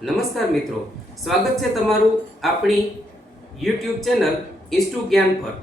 નમસ્કાર મિત્રો, સ્વાગત છે તમારું આપણી યુટ્યુબ ચેનલ ઇસ્ટુ જ્ઞાન પર.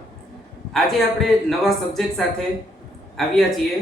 આજે આપણે નવા સબ્જેક્ટ સાથે આવ્યા છીએ.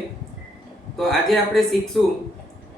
તો આજે આપણે શીખશું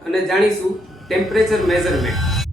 અને જાણીશું ટેમ્પરેચર મેઝરમેન્ટ.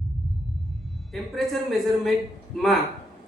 ટેમ્પરેચર મેઝરમેન્ટમાં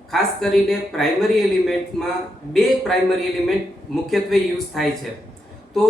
ખાસ કરીને પ્રાઇમરી એલિમેન્ટમાં બે પ્રાઇમરી એલિમેન્ટ મુખ્યત્વે યુઝ થાય છે. તો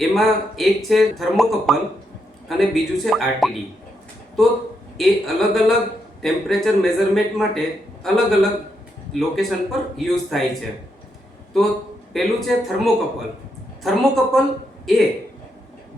એમાં એક છે થર્મોકપલ અને બીજું છે આરટીડી. તો એ અલગ અલગ ટેમ્પરેચર મેઝરમેન્ટ માટે અલગ અલગ લોકેશન પર યુઝ થાય છે. તો પેલું છે થર્મોકપલ થર્મોકપલ એ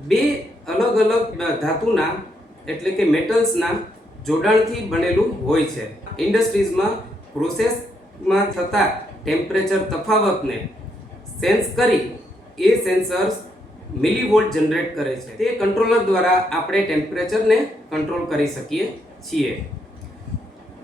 બે અલગ અલગ ધાતુના એટલે કે મેટલ્સના જોડાણથી બનેલું હોય છે. ઇન્ડસ્ટ્રીઝમાં પ્રોસેસમાં થતા ટેમ્પરેચર તફાવતને સેન્સ કરી એ સેન્સર્સ મિલીવોલ્ટ જનરેટ કરે છે. તે કંટ્રોલર દ્વારા આપણે ટેમ્પરેચરને કંટ્રોલ કરી શકીએ છીએ.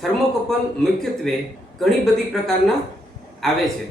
થર્મોકપલ મુખ્યત્વે ઘણી બધી પ્રકારના આવે છે.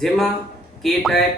જેમાં K type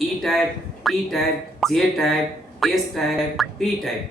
E type T type J type S type P type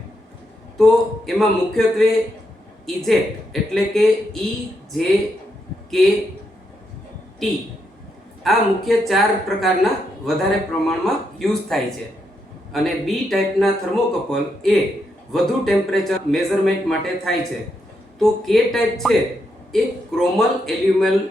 તો એમાં મુખ્યત્વે ઇજેટ એટલે કે ઈ જે કે ટી આ મુખ્ય ચાર પ્રકારના વધારે પ્રમાણમાં યુઝ થાય છે. અને બી ટાઈપના થર્મોકપલ એ વધુ ટેમ્પરેચર મેઝરમેન્ટ માટે થાય છે. તો કે ટાઈપ છે, એ ક્રોમલ એલ્યુમલ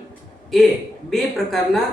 એ બે પ્રકારના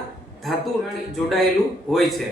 ધાતુ જોડાયેલું હોય છે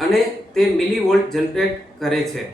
અને તે મિલીવોલ્ટ જનરેટ કરે છે.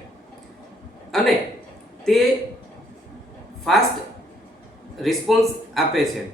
અને તે ફાસ્ટ રિસ્પોન્સ આપે છે.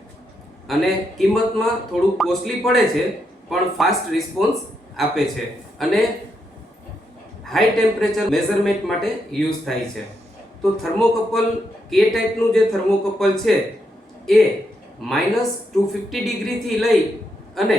અને કિંમતમાં થોડું કોસ્ટલી પડે છે, પણ ફાસ્ટ રિસ્પોન્સ આપે છે. અને હાઈ ટેમ્પરેચર મેઝરમેન્ટ માટે યુઝ થાય છે. તો થર્મોકપલ કે ટાઈપનું જે થર્મોકપલ છે, એ માઇનસ ટુ ફિફ્ટી ડિગ્રીથી લઈ અને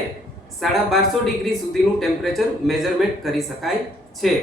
સાડા બારસો ડિગ્રી સુધીનું ટેમ્પરેચર મેઝરમેન્ટ કરી શકાય છે.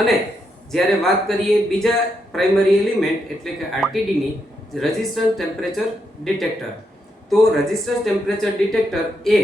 અને જ્યારે વાત કરીએ બીજા પ્રાઇમરી એલિમેન્ટ એટલે કે આરટીડીની રજિસ્ટન્સ ટેમ્પરેચર ડિટેક્ટર. તો રજિસ્ટન્સ ટેમ્પરેચર ડિટેક્ટર એ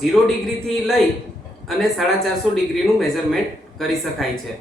ઝીરો ડિગ્રીથી લઈ અને સાડા ચારસો ડિગ્રીનું મેઝરમેન્ટ કરી શકાય છે.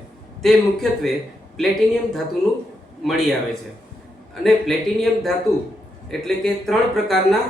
તે મુખ્યત્વે પ્લેટિનિયમ ધાતુનું મળી આવે છે. અને પ્લેટિનિયમ ધાતુ એટલે કે ત્રણ પ્રકારના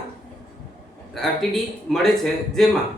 આરટીડી મળે છે, જેમાં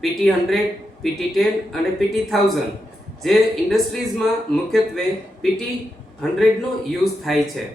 પીટી હંડ્રેડ પીટી ટેન અને પીટી થાઉઝન્ડ, જે ઇન્ડસ્ટ્રીઝમાં મુખ્યત્વે પીટી હંડ્રેડનો યુઝ થાય છે.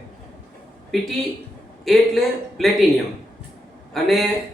પીટી એટલે પ્લેટિનિયમ. અને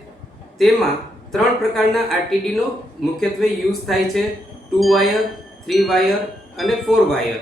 તેમાં ત્રણ પ્રકારના આરટીડીનો મુખ્યત્વે યુઝ થાય છે. ટુ વાયર થ્રી વાયર અને ફોર વાયર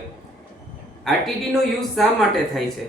આરટીડીનો યુઝ શા માટે થાય છે?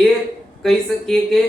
એ કહી શકીએ કે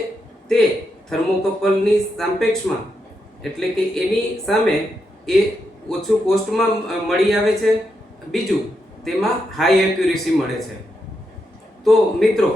તે થર્મોકપલની સાપેક્ષમાં, એટલે કે એની સામે એ ઓછું કોસ્ટમાં મળી આવે છે. બીજું, તેમાં હાઈ એક્યુરેસી મળે છે. તો મિત્રો,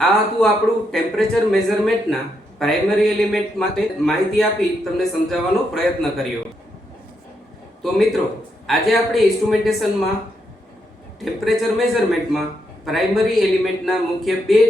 આ હતું આપણું ટેમ્પરેચર મેઝરમેન્ટના પ્રાઇમરી એલિમેન્ટ માટે માહિતી આપી તમને સમજાવવાનો પ્રયત્ન કર્યો. તો મિત્રો, આજે આપણે ઇન્સ્ટ્રુમેન્ટેશનમાં ટેમ્પરેચર મેઝરમેન્ટમાં પ્રાઇમરી એલિમેન્ટના મુખ્ય બે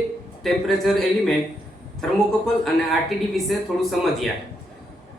ટેમ્પરેચર એલિમેન્ટ થર્મોકપલ અને આરટીડી વિશે થોડું સમજ્યા.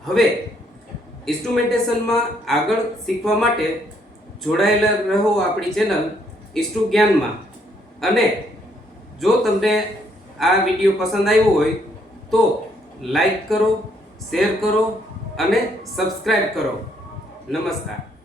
હવે ઇન્સ્ટ્રુમેન્ટેશનમાં આગળ શીખવા માટે જોડાયેલા રહો આપણી ચેનલ ઇસ્ટુ જ્ઞાનમાં અને જો તમને આ વીડિયો પસંદ આવ્યો હોય, તો લાઈક કરો શેર કરો અને સબસ્ક્રાઈબ કરો. નમસ્કાર.